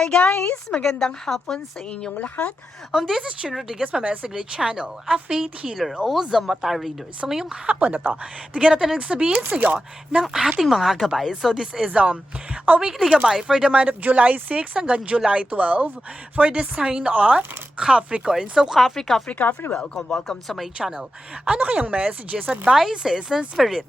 Hi guys! Magandang hapon sa inyong lahat. Um, this is Chino Rodriguez from Messenger Channel, a faith healer o Zamata reader. So ngayong hapon na to, tignan natin nagsabihin sa iyo ng ating mga gabay. So this is um a weekly gabay for the month of July 6 hanggang July 12 for the sign of Capricorn. So Capri, Capri, Capri, welcome, welcome sa my channel. Ano kayang messages, advices, and spirit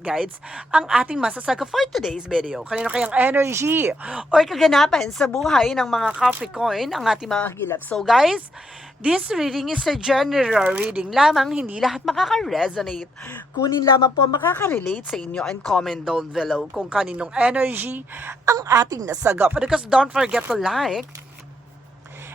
guides ang ating masasaga for today's video? Kanino kayang energy or kaganapan sa buhay ng mga Capricorn ang ating mga hagilap? So guys, this reading is a general reading lamang, hindi lahat makaka-resonate. Kunin lamang po makaka-relate sa inyo and comment down below kung kaninong energy ang ating nasaga. Because don't forget to like,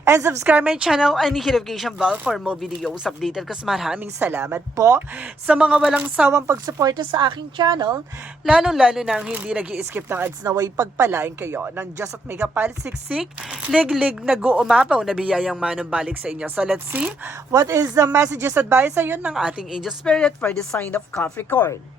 And subscribe my channel and hit notification bell for more videos updated kasi maraming salamat po sa mga walang sawang pagsuporta sa aking channel, lalo-lalo nang hindi nag skip ng ads na way pagpalain kayo ng Diyos at Mega Pal Siksik, lig-lig nag-uumapaw na biyayang manong balik sa inyo. So let's see, what is the messages advice ayun ng ating angel spirit for the sign of Capricorn?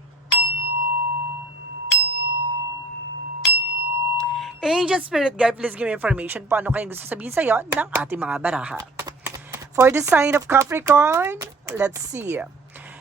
Angel Spirit Guide, please give me information po ano kayong gusto sabihin sa iyo ng ating mga baraha. For the sign of Capricorn, let's see.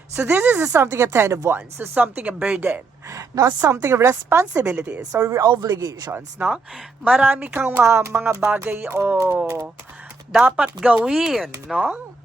So this is something a ten of wands, so something a burden, no? Something responsibilities or obligations, no? Marami kang ah, mga bagay o dapat gawin, no?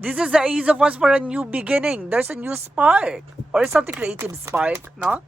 This is the Ace of Wands for a new beginning. There's a new spark. Or something creative spark, no?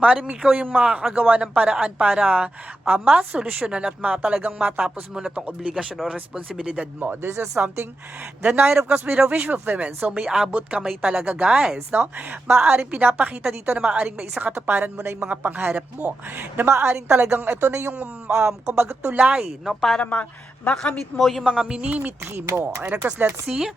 Maring ikaw yung makakagawa ng paraan para uh, masolusyonan at ma talagang matapos mo na tong obligasyon o responsibilidad mo. This is something, the Nine of Cups with a wish fulfillment. So may abot kamay talaga guys, no? Maaring pinapakita dito na maaring may isa katuparan mo na yung mga pangharap mo. Na maaring talagang, ito na yung, um, kumbaga tulay, no? Para ma makamit mo yung mga minimithi mo. And of course, let's see.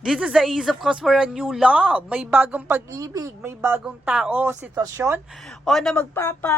This is the Ace of Cups for a new love. May bagong pag-ibig, may bagong tao, sitwasyon, o na magpapa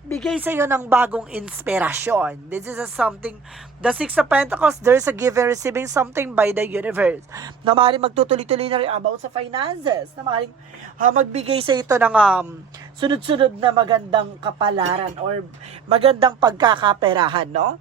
bigay sa iyo ng bagong inspirasyon. This is a something, the Six of Pentacles, there's a give and receiving something by the universe. Na maaaring magtutuloy-tuloy na rin about sa finances. Na maaaring uh, magbigay sa ito ng um, sunod-sunod na magandang kapalaran or magandang pagkakaperahan, no?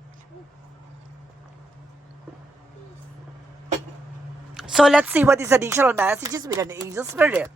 So let's see what is additional messages with an angel spirit.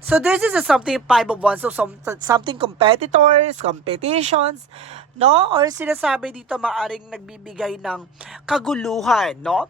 So this is a something five of wands, so some, something competitors, competitions, no? Or sinasabi dito maaring nagbibigay ng kaguluhan, no?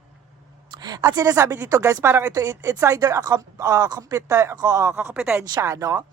At sinasabi dito guys, parang ito, it- it's either a com, uh, compete, uh, no?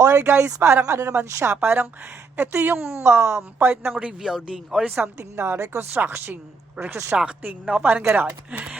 Or guys, parang ano naman siya, parang ito yung um, part ng rebuilding or something na reconstructing, reconstructing, no? Parang gano'n.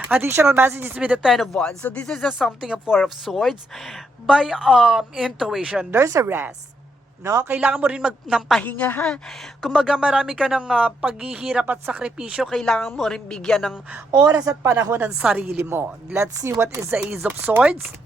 Additional messages with the Ten of Wands. So this is just something of Four of Swords. By um, intuition, there's a rest. No? Kailangan mo rin mag ng pahinga ha. Kumbaga marami ka ng ah, paghihirap at sakripisyo, kailangan mo rin bigyan ng oras at panahon ng sarili mo. Let's see what is the Ace of Swords.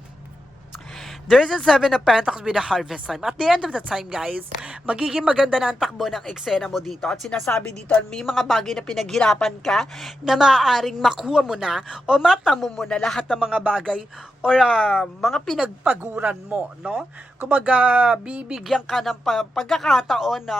There's a seven of pentacles with a harvest time. At the end of the time, guys, magiging maganda na ang takbo ng eksena mo dito. At sinasabi dito, may mga bagay na pinaghirapan ka na maaaring makuha mo na o matamo mo na lahat ng mga bagay or ah, mga pinagpaguran mo, no? Kumaga, bibigyan ka ng pa- pagkakataon na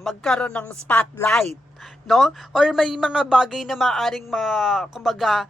magkaroon ng spotlight, no? Or may mga bagay na maaaring ma, kumbaga,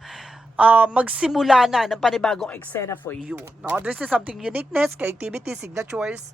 uh, magsimula na ng panibagong eksena for you. No? This is something uniqueness, creativity, signatures,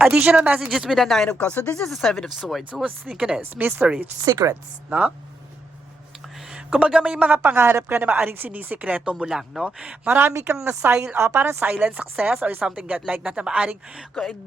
additional messages with a nine of cups. So this is a seven of swords. So what's thickness? Mystery, secrets, no? Kumbaga may mga pangarap ka na maaring sinisikreto mo lang, no? Marami kang sil uh, parang silent success or something that like that na maaring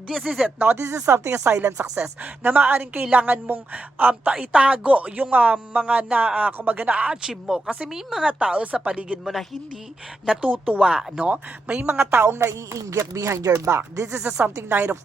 this is it, no? This is something a silent success na maaring kailangan mong um, ta- itago yung um, mga na uh, kumbaga na-achieve mo kasi may mga tao sa paligid mo na hindi natutuwa, no? May mga taong naiinggit behind your back. This is a something night of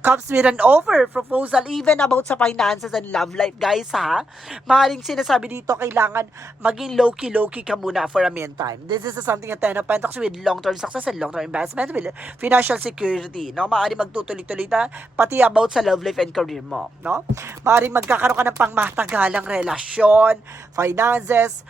comes with an offer proposal even about sa finances and love life. Guys ha? Maaaring sinasabi dito kailangan maging low-key low-key ka muna for a meantime this is something a ten of pentacles with long-term success and long-term investment with financial security no? Maaaring magtutuloy-tuloy na pati about sa love life and career mo no? Maaaring magkakaroon ka ng pangmatagalang relasyon finances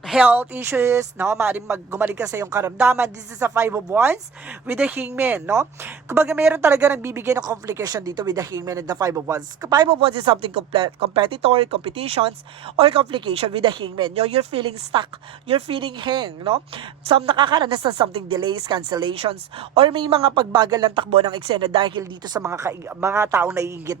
health issues, no? Maaaring mag gumaling ka sa iyong karamdaman. This is a five of wands with the hangman, no? Kumbaga, mayroon talaga nagbibigay ng complication dito with the hangman and the five of wands. Five of wands is something comple- competitor, competitions, or complication with the hangman. No? You're feeling stuck. You're feeling hang, no? Some nakakaranas ng something delays, cancellations, or may mga pagbagal ng takbo ng eksena dahil dito sa mga kai- mga taong naiinggit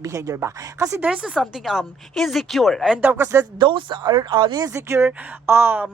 behind your back. Kasi there's something um insecure and of course that those are uh, insecure um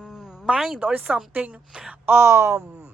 mind or something um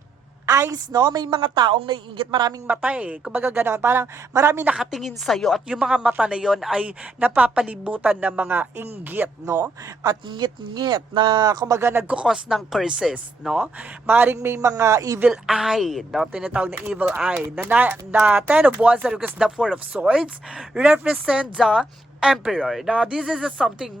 eyes, no? May mga taong naiingit, maraming mata eh. Kumbaga gano'n, parang marami nakatingin sa'yo at yung mga mata na yon ay napapalibutan ng mga inggit, no? At ngit-ngit na kumbaga nagkukos ng curses, no? Maring may mga evil eye, no? Tinatawag na evil eye. Na, na, na Ten of Wands, because the Four of Swords represent the emperor. Now, this is something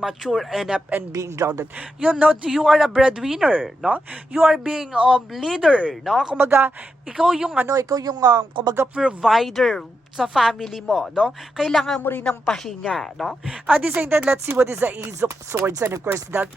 mature enough and being grounded. You know, you are a breadwinner, no? You are being um leader, no? Kumaga, ikaw yung ano, ikaw yung um, kumaga provider sa family mo, no? Kailangan mo rin ng pahinga, no? At the same time, let's see what is the Ace of Swords and of course that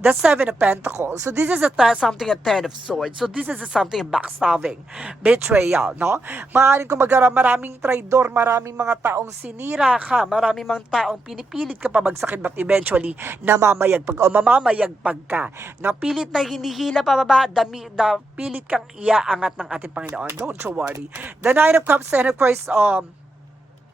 the Seven of Pentacles. So this is a something a Ten of Swords. So this is a something backstabbing, betrayal, no? Maaaring kumbaga maraming traidor, maraming mga taong sinira ka, maraming mga taong pinipilit ka pabagsakin but eventually namamayagpag o mamamayagpag ka. Na pilit na hinihila pababa, dami, na pilit kang iaangat ng ating Panginoon. Don't you worry. The Nine of Cups and of course, um,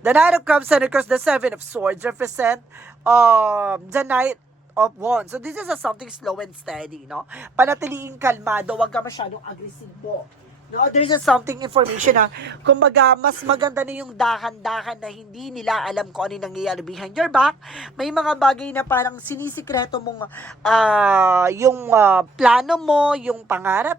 The Knight of Cups and of course the Seven of Swords represent um, the Knight of Wands. So this is a something slow and steady, no? Panatiliing kalmado, wag ka masyadong agresibo. No, there's something information na kumbaga mas maganda na yung dahan-dahan na hindi nila alam kung ano yung nangyayari behind your back. May mga bagay na parang sinisikreto mong ah, yung ah, plano mo, yung pangarap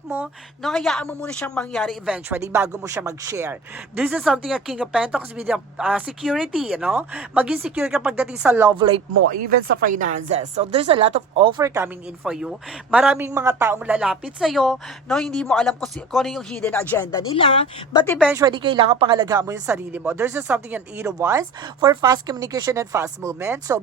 mo, no, hayaan mo muna siyang mangyari eventually bago mo siya mag-share. This is something a King of Pentacles with ah, security, you know? Maging secure ka pagdating sa love life mo, even sa finances. So there's a lot of offer coming in for you. Maraming mga taong lalapit sa'yo, no, hindi mo alam kung, kung ano yung hidden agenda nila, but eventually, kailangan pangalagaan mo yung sarili mo. There's just something an eight of wands for fast communication and fast movement. So,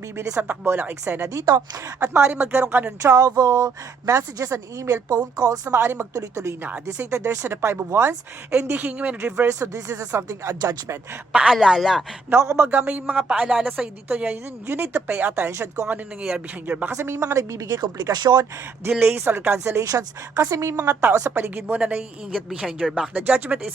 bibilis ang takbo ng eksena dito. At maaari magkaroon ka ng travel, messages and email, phone calls na maaari magtuloy-tuloy na. At the same time, there's a five of wands and the hangman reverse. So, this is a something, a judgment. Paalala. No, kumbaga may mga paalala sa'yo dito. Yan, you need to pay attention kung ano nangyayari behind your back. Kasi may mga nagbibigay komplikasyon, delays or cancellations. Kasi may mga tao sa paligid mo na naiingit behind your back. The judgment is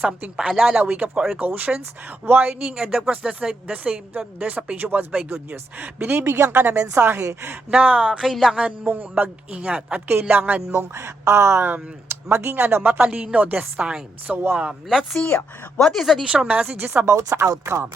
something paalala, wake up call or cautions, warning, and of course, the same, the same there's a page of wands by good news. Binibigyan ka na mensahe na kailangan mong mag-ingat at kailangan mong um, maging ano matalino this time. So um, let's see what is additional messages about sa outcome.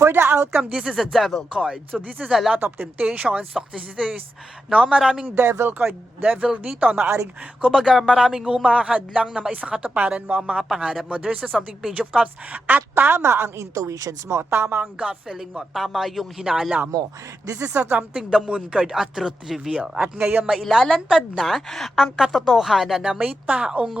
For the outcome, this is a devil card. So this is a lot of temptations, toxicities, no? Maraming devil card, devil dito, maaring, kumbaga maraming humakad lang na maisakatuparan mo ang mga pangarap mo. There's a something page of cups at tama ang intuitions mo, tama ang gut feeling mo, tama yung hinala mo. This is a something the moon card at truth reveal. At ngayon mailalantad na ang katotohanan na may taong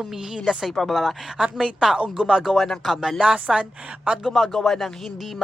humihila sa ipababa at may taong gumagawa ng kamalasan at gumagawa ng hindi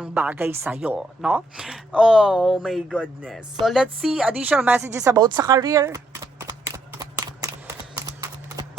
magandang bagay sa'yo, no? Oh my goodness. So let's see additional messages about sa career.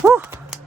Whew.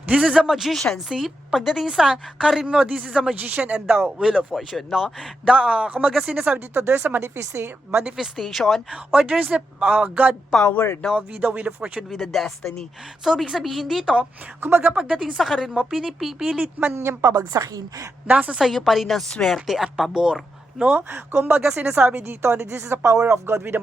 This is a magician, see? Pagdating sa career mo, this is a magician and the wheel of fortune, no? The, uh, kumaga sinasabi dito, there's a manifesti- manifestation or there's a uh, God power, no? With the wheel of fortune, with the destiny. So, ibig sabihin dito, kumaga pagdating sa career mo, pinipilit man niyang pabagsakin, nasa sayo pa rin ang swerte at pabor no? Kumbaga sinasabi dito na this is a power of God with a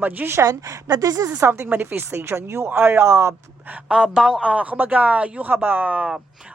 magician, na this is something manifestation. You are, uh, uh, bow, uh, kumbaga, you have a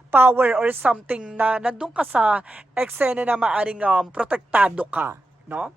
power or something na nandun ka sa eksena na maaring um, protektado ka, no?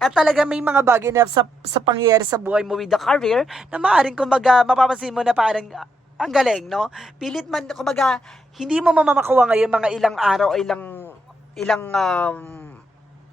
At talaga may mga bagay na sa, sa pangyayari sa buhay mo with the career na maaring kumbaga mapapansin mo na parang ah, ang galing, no? Pilit man, kumbaga, hindi mo mamamakuha ngayon mga ilang araw, ilang, ilang, um,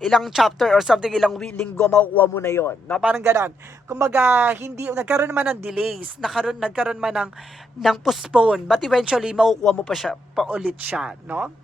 ilang chapter or something, ilang linggo, makukuha mo na yon No? Parang ganon. Kumbaga, hindi, nagkaroon naman ng delays, nagkaroon, nagkaroon man ng, ng postpone, but eventually, makukuha mo pa siya, pa ulit siya, no?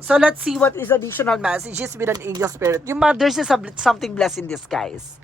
So let's see what is additional messages with an angel spirit. Yung just a, something blessed in disguise.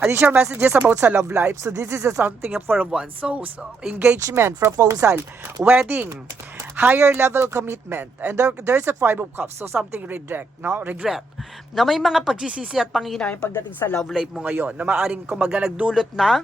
Additional messages about sa love life. So this is a something for one. So, so engagement, proposal, wedding, higher level commitment. And there, there's a five of cups. So something regret, no? Regret. Na may mga pagsisisi at panghinayang pagdating sa love life mo ngayon. Na maaring kumbaga nagdulot ng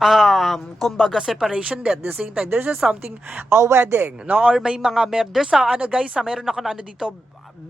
um, kumbaga separation death. At the same time, there's a something, a wedding, no? Or may mga, mer- there's a, ano guys, ah, meron ako na ano dito,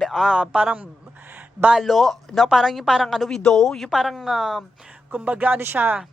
ah, parang balo, no? Parang yung parang ano, widow, yung parang, um, kumbaga ano siya,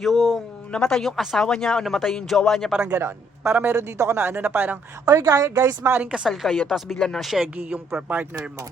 yung namatay yung asawa niya o namatay yung jowa niya, parang ganon. Para meron dito ko na ano na parang, or guys, guys maaring kasal kayo, tapos bigla na shaggy yung partner mo.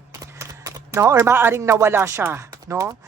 No? Or maaring nawala siya, no?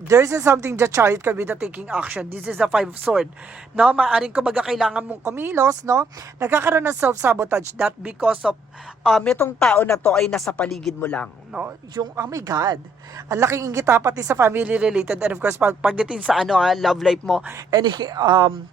There's is something that child can be the taking action. This is the five sword. No, maaring kumbaga kailangan mong kumilos, no? Nagkakaroon ng self-sabotage that because of um, itong tao na to ay nasa paligid mo lang, no? Yung, oh my God, ang laking inggit ha, pati sa family related and of course pag, pagdating sa ano ha, love life mo and um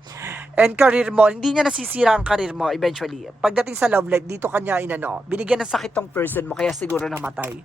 and career mo, hindi niya nasisira ang career mo eventually. Pagdating sa love life, dito kanya inano, binigyan ng sakit tong person mo kaya siguro namatay.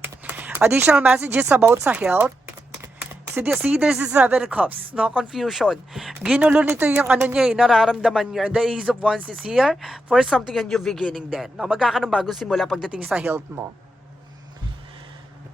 Additional messages about sa health. See, see, there's the seven cups, no confusion. Ginulo nito yung ano niya eh, nararamdaman niyo. And the ace of wands is here for something a new beginning din. No, magkakaroon bagong simula pagdating sa health mo.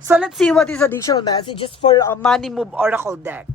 So let's see what is additional messages for a money move oracle deck.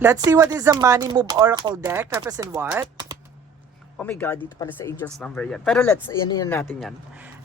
Let's see what is the money move oracle deck. Represent what? Oh my God, dito pala sa angels number yan. Pero let's, yan yan natin yan.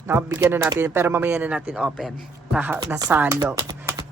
Nabigyan na natin, pero mamaya na natin open. Nah, nasalo.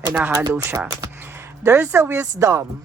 Eh, nahalo siya. There's a wisdom.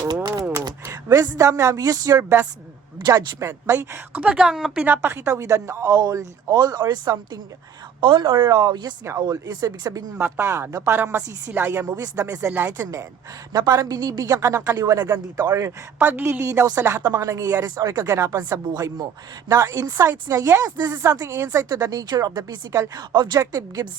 Oh. Wisdom, um, use your best judgment. May, kumbaga, pinapakita with an all, all or something, all or, uh, yes nga, all, is ibig sabihin mata, na parang masisilayan mo. Wisdom is enlightenment. Na parang binibigyan ka ng kaliwanagan dito or paglilinaw sa lahat ng mga nangyayari or kaganapan sa buhay mo. Na insights nga, yes, this is something insight to the nature of the physical objective gives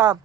uh,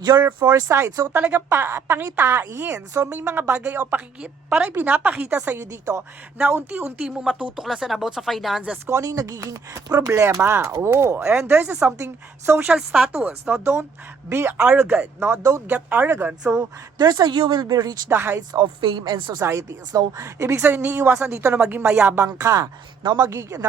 your foresight. So talagang pa, pangitain. So may mga bagay o pakikit, parang pinapakita sa iyo dito na unti-unti mo matutuklasan about sa finances kung ano yung nagiging problema. Oh, and there's something social status. No, don't be arrogant. No, don't get arrogant. So there's a you will be reach the heights of fame and society. So ibig sabihin niiwasan dito na maging mayabang ka. No, maging na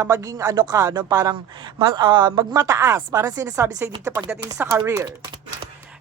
maging ano ka, no, parang ah, magmataas. Parang sinasabi sa dito pagdating sa career.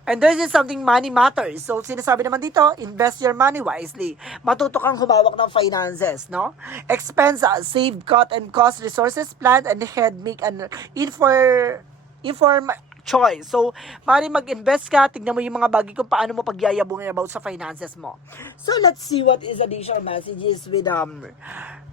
And this is something money matters. So, sinasabi naman dito, invest your money wisely. Matuto kang humawak ng finances, no? Expense, uh, save, cut, and cost resources, plan, and head, make an infor, inform choice. So, mari mag-invest ka, tignan mo yung mga bagay kung paano mo pagyayabungin about sa finances mo. So, let's see what is additional messages with um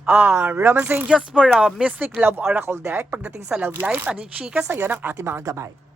uh, Romance Angels for uh, Mystic Love Oracle deck pagdating sa love life. Ano yung chika sa'yo ng ating mga gabay?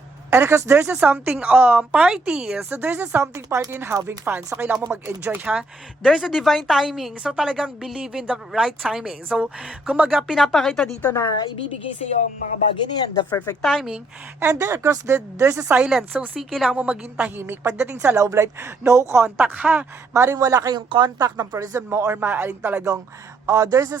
And because there's a something um party. So there's a something party in having fun. So kailangan mo mag-enjoy ha. There's a divine timing. So talagang believe in the right timing. So kumbaga pinapakita dito na ibibigay sa iyo ang mga bagay na yan, the perfect timing. And then of course the, there's a silence. So si kailangan mo maging tahimik. Pagdating sa love life, no contact ha. Maring wala kayong contact ng person mo or maaring talagang uh, there's a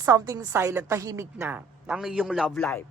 something silent, tahimik na ang iyong love life.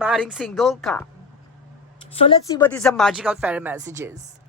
Maaring single ka. So let's see what is the magical fairy messages.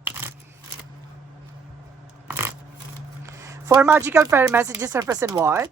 For magical fairy messages represent what?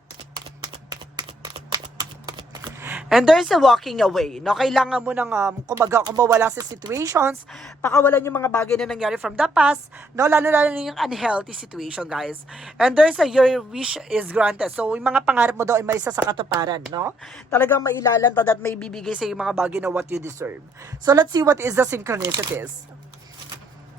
And there's a walking away. No, kailangan mo nang um, kumaga, kumawala sa situations, pakawalan yung mga bagay na nangyari from the past, no, lalo-lalo na yung unhealthy situation, guys. And there's a your wish is granted. So, yung mga pangarap mo daw ay may isa sa katuparan, no? Talagang mailalantad at may bibigay sa yung mga bagay na what you deserve. So, let's see what is the synchronicities.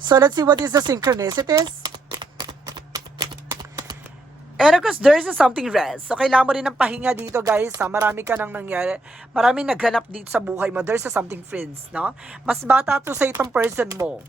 So, let's see what is the synchronicities. And of course, there is a something rest. So, kailangan mo rin ng pahinga dito, guys. Ha? Marami ka nang nangyari. Maraming naghanap dito sa buhay mo. There's something friends, no? Mas bata to sa itong person mo.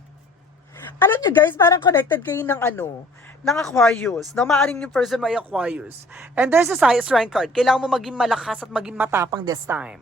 Alam nyo, guys, parang connected kayo ng ano, ng Aquarius. No? Maaring yung person mo ay Aquarius. And there's a science rank card. Kailangan mo maging malakas at maging matapang this time.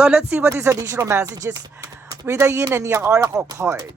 So let's see what is additional messages with the yin and yang oracle card.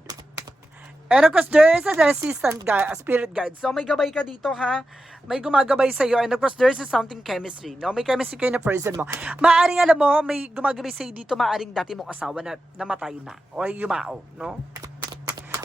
And of course, there is a assistant guide, a spirit guide. So may gabay ka dito ha. May gumagabay sa iyo. And of course, there is something chemistry. No? May chemistry kayo na person mo. Maaring alam mo, may gumagabay sa iyo dito, maaring dati mong asawa na namatay na. O yumao. No?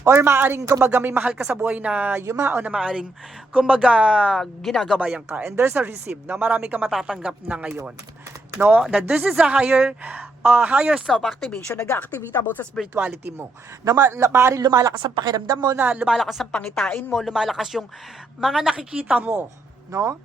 Or maaring kumbaga may mahal ka sa buhay na yumao na maaring kumbaga ginagabayan ka. And there's a receive na marami ka matatanggap na ngayon. No? That this is a higher uh, higher self-activation, nag-activate about sa spirituality mo. Na ma- lumalakas ang pakiramdam mo, na lumalakas ang pangitain mo, lumalakas yung mga nakikita mo. No?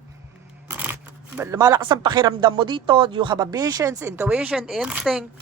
Lumalakas ang pakiramdam mo dito, you have a visions, intuition, instinct,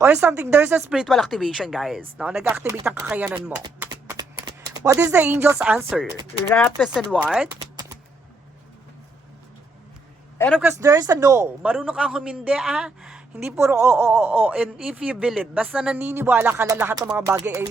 or something, there's a spiritual activation, guys. No? Nag-activate ang kakayanan mo. What is the angel's answer? Represent what? And of course, there's a no. Marunong kang humindi, ah. Hindi puro oo, oo, oo. And if you believe, basta naniniwala ka na lahat ng mga bagay ay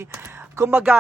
kumaga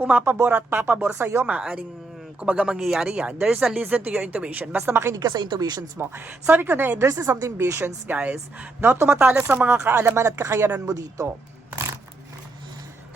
pumapabor at papabor sa iyo, maaring kumaga mangyayari yan. There's a listen to your intuition. Basta makinig ka sa intuitions mo. Sabi ko na eh, there's something visions, guys. No, tumatala sa mga kaalaman at kakayanan mo dito.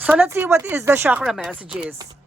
So let's see what is the chakra messages.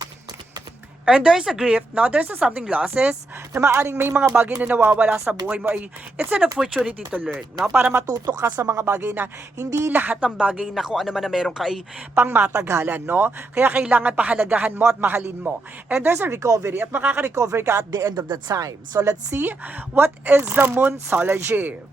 And there's a grief, no? There's a something losses na maaring may mga bagay na nawawala sa buhay mo it's an opportunity to learn, no? Para matuto ka sa mga bagay na hindi lahat ng bagay na kung ano man na meron ka ay pangmatagalan, no? Kaya kailangan pahalagahan mo at mahalin mo. And there's a recovery at makaka-recover ka at the end of the time. So let's see what is the Moonsology.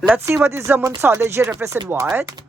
Let's see what is the Moonsology represent what?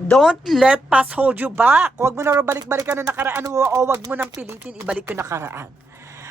Don't let past hold you back. Huwag mo na balik-balikan na nakaraan o, o huwag mo nang pilitin ibalik yung nakaraan.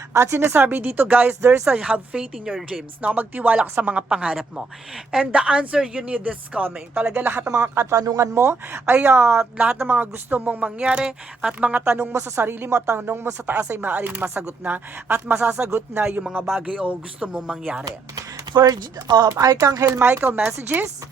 At sinasabi dito guys, there's a have faith in your dreams. No? Magtiwala ka sa mga pangarap mo. And the answer you need is coming. Talaga lahat ng mga katanungan mo ay ah, lahat ng mga gusto mong mangyari at mga tanong mo sa sarili mo at tanong mo sa taas ay maaaring masagot na at masasagot na yung mga bagay o gusto mong mangyari. For um, Archangel Michael messages,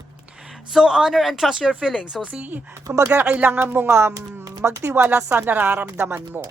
So, honor and trust your feelings. So, see, kumbaga, kailangan mong um, magtiwala sa nararamdaman mo.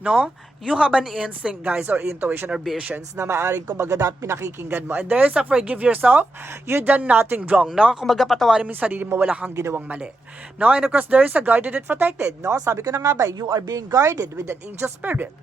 No? You have an instinct, guys, or intuition, or visions na maaaring kumbaga dapat pinakikinggan mo. And there is a forgive yourself, you done nothing wrong. No? Kumbaga, patawarin mo yung sarili mo, wala kang ginawang mali. No? And of course, there is a guarded and protected. No? Sabi ko na nga ba, you are being guarded with an angel spirit.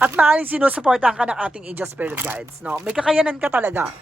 At maaaring sinusuportahan ka ng ating angel spirit guides. No? May kakayanan ka talaga.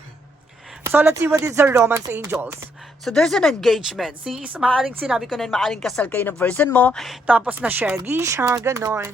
So, let's see what is the romance angels. So, there's an engagement. See, is maaaring sinabi ko na maaaring kasal kayo ng person mo, tapos na shaggy siya, ganon.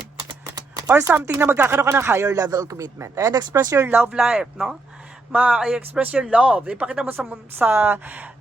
Or something na magkakaroon ka ng higher level commitment. And express your love life, no? Ma-express your love. Ipakita mo sa sa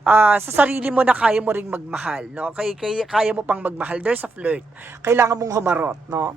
ah, sa sarili mo na kaya mo ring magmahal, no? Kaya, kaya, kaya mo pang magmahal. There's a flirt. Kailangan mong humarot, no?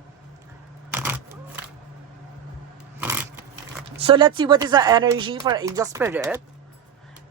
So let's see what is the energy for angel spirit.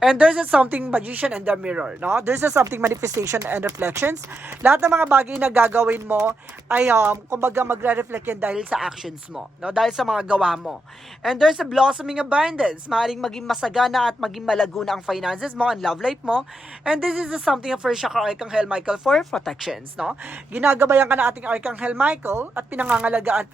And there's a something magician and the mirror, no? There's a something manifestation and reflections. Lahat ng mga bagay na gagawin mo ay um, kumbaga magre-reflect yan dahil sa actions mo, no? Dahil sa mga gawa mo. And there's a blossoming abundance. Maaaring maging masagana at maging malago na ang finances mo, ang love life mo. And this is a something for Chakra Archangel Michael for protections, no? Ginagabayan ka na ating Archangel Michael at pinangangalagaan at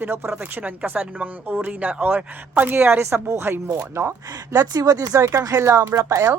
pinoproteksyonan ka sa anumang uri na or pangyayari sa buhay mo, no? Let's see what is Archangel um, Raphael.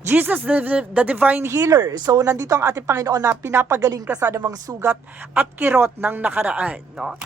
Jesus, the, the, divine healer. So, nandito ang ating Panginoon na pinapagaling ka sa anumang sugat at kirot ng nakaraan, no?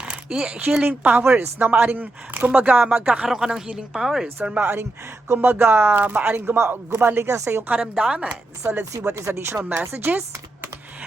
Healing powers na maaring kumbaga magkakaroon ka ng healing powers or maaring kumbaga maaring guma- gumaling ka sa iyong karamdaman. So, let's see what is additional messages.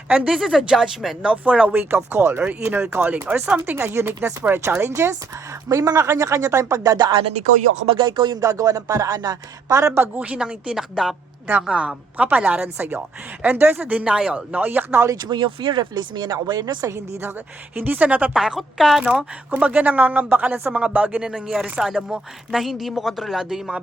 And this is a judgment, no, for a wake of call or inner calling or something, a uniqueness for challenges. May mga kanya-kanya tayong pagdadaanan. Ikaw yung, kumbaga ikaw yung gagawa ng paraan na para baguhin ang itinakdap ng um, kapalaran sa iyo. And there's a denial, no? I-acknowledge mo yung fear, replace mo yan ng awareness sa hindi na, hindi sa natatakot ka, no? Kumbaga nangangamba ka lang sa mga bagay na nangyayari sa alam mo na hindi mo kontrolado yung mga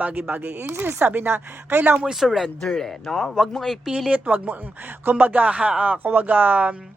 bagay-bagay. Yung sinasabi na kailangan mo i-surrender, eh, no? Huwag mong ipilit, huwag mong kumbaga ha, uh, kumbaga um,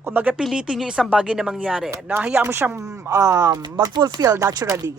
kumbaga pilitin yung isang bagay na mangyari. Na hayaan mo siyang um, mag-fulfill naturally.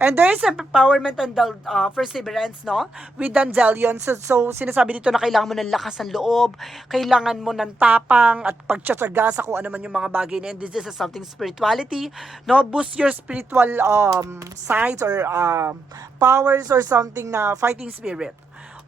And there is empowerment and uh, perseverance, no? With Dandelion. So, so, sinasabi dito na kailangan mo ng lakas ng loob, kailangan mo ng tapang at pagtsatsaga sa kung ano man yung mga bagay na yun. This is something spirituality, no? Boost your spiritual um, sides or um, powers or something na fighting spirit.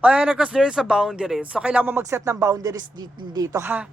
And of course, there is a boundaries. So, kailangan mo mag-set ng boundaries dito, dito ha?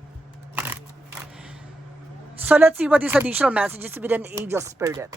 So let's see what is additional messages with an angel spirit.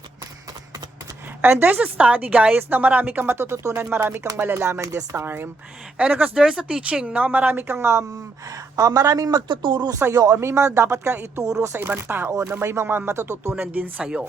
And there's a study, guys, na marami kang matututunan, marami kang malalaman this time. And of course, there's a teaching, no? Marami kang, um, uh, maraming magtuturo sa'yo or may mga dapat kang ituro sa ibang tao na may mga matututunan din sa'yo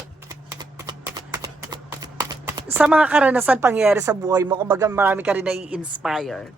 sa mga karanasan pangyayari sa buhay mo, kumbaga marami ka rin nai-inspire.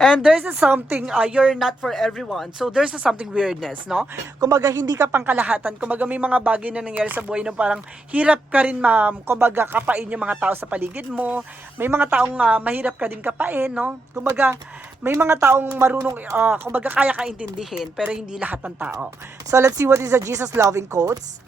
And there's a something, uh, you're not for everyone. So there's a something weirdness, no? Kumbaga hindi ka pangkalahatan. Kumbaga may mga bagay na nangyari sa buhay na parang hirap ka rin, ma'am. Kumbaga kapain yung mga tao sa paligid mo. May mga taong uh, mahirap ka din kapain, no? Kumbaga may mga taong marunong, uh, kumbaga kaya ka intindihin, pero hindi lahat ng tao. So let's see what is the Jesus loving quotes.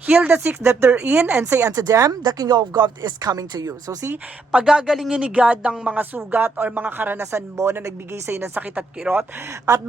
Heal the sick that they're in and say unto them, the kingdom of God is coming to you. So see, pagagalingin ni God ng mga sugat or mga karanasan mo na nagbigay sa iyo ng sakit at kirot at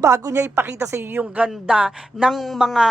bago niya ipakita sa iyo yung ganda ng mga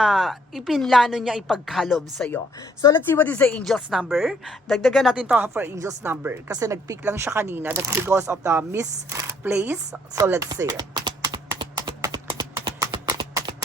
ipinlano niya ipagkalob sa iyo. So let's see what is the angel's number. Dagdagan natin to for angel's number kasi nag-pick lang siya kanina. That's because of the misplace. So let's see.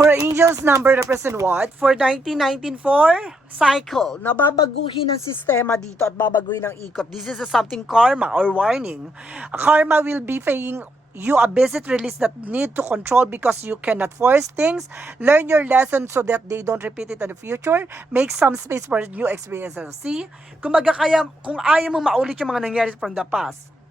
For angels number represent what? For 1994 cycle, nababaguhin ng sistema dito at babaguhin ng ikot. This is a something karma or warning. Karma will be paying you a visit release that need to control because you cannot force things. Learn your lesson so that they don't repeat it in the future. Make some space for new experiences. See? Kumbaga kaya, kung ayaw mo maulit yung mga nangyari from the past,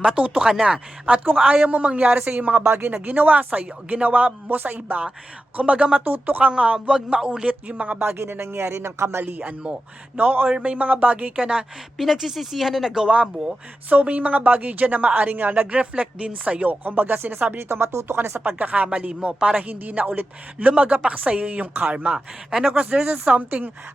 matuto ka na. At kung ayaw mo mangyari sa yung mga bagay na ginawa sa ginawa mo sa iba, kumbaga matuto kang uh, wag maulit yung mga bagay na nangyari ng kamalian mo. No? Or may mga bagay ka na pinagsisisihan na nagawa mo, so may mga bagay diyan na maaring uh, nag-reflect din sa iyo. Kumbaga sinasabi dito matuto ka na sa pagkakamali mo para hindi na ulit lumagapak sa iyo yung karma. And of course, there's a something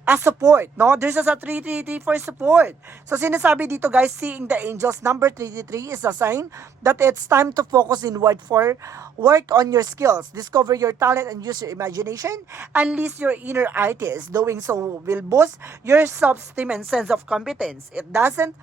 as support, no? There's a 333 for support. So sinasabi dito guys, seeing the angels number 333 is a sign that it's time to focus inward for work on your skills, discover your talent and use your imagination, unleash your inner artist. Doing so will boost your self-esteem and sense of competence. It doesn't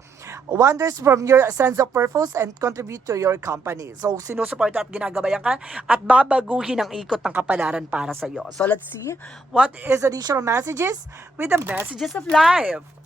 wonders from your sense of purpose and contribute to your company. So, sinusuporta at ginagabayan ka at babaguhin ang ikot ng kapalaran para sa iyo. So, let's see what is additional messages with the messages of life.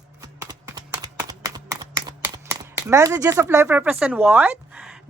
Messages of life represent what?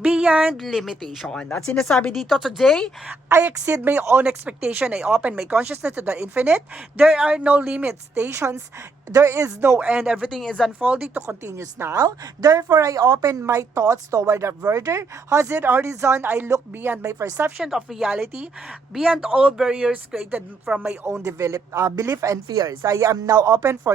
Beyond limitation. At sinasabi dito today, I exceed my own expectation. I open my consciousness to the infinite. There are no limitations. There is no end. Everything is unfolding to continuous now. Therefore, I open my thoughts toward a further it horizon. I look beyond my perception of reality, beyond all barriers created from my own develop, uh, belief and fears. I am now open for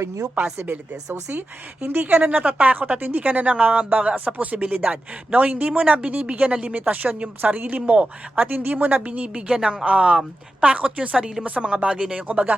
new possibilities. So see, hindi ka na natatakot at hindi ka na nangangamba sa posibilidad. No, hindi mo na binibigyan ng limitasyon yung sarili mo at hindi mo na binibigyan ng um, takot yung sarili mo sa mga bagay na yun. Kumbaga,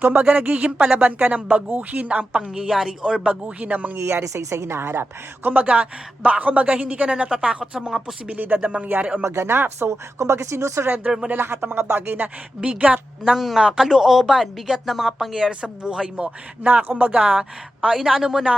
kumbaga nagiging palaban ka ng baguhin ang pangyayari or baguhin ang mangyayari sa isa hinaharap. Kumbaga, ba, kumbaga hindi ka na natatakot sa mga posibilidad na mangyari o maganap. So, kumbaga sinusurrender mo na lahat ng mga bagay na bigat ng uh, kalooban, bigat ng mga pangyayari sa buhay mo na kumbaga uh, inaano mo na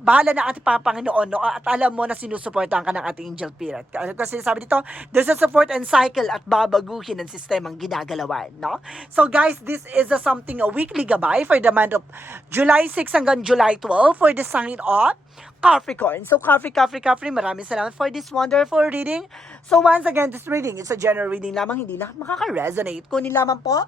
bahala na ating Panginoon no? at alam mo na sinusuportahan ka ng ating angel spirit. Kasi sabi dito, there's a support and cycle at babaguhin ng sistemang ginagalawan. No? So guys, this is a something a weekly gabay for the month of July 6 hanggang July 12 for the sign of Capricorn. So Capri, Capri, Capri, maraming salamat for this wonderful reading. So once again, this reading is a general reading lamang, hindi lahat makaka-resonate. Kunin lamang po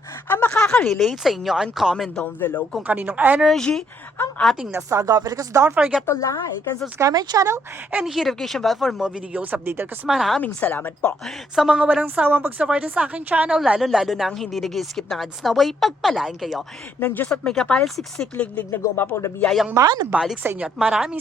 ang makaka-relate sa inyo and comment down below kung kaninong energy ang ating nasaga. Because don't forget to like and subscribe my channel and hit notification bell for more videos updated. Kasi maraming salamat po sa mga walang sawang pag-support sa aking channel, lalo-lalo na ang hindi nag-skip ng ads na way pagpalain kayo ng Diyos at may kapal siksik liglig na gumapo na biyayang man balik sa inyo at maraming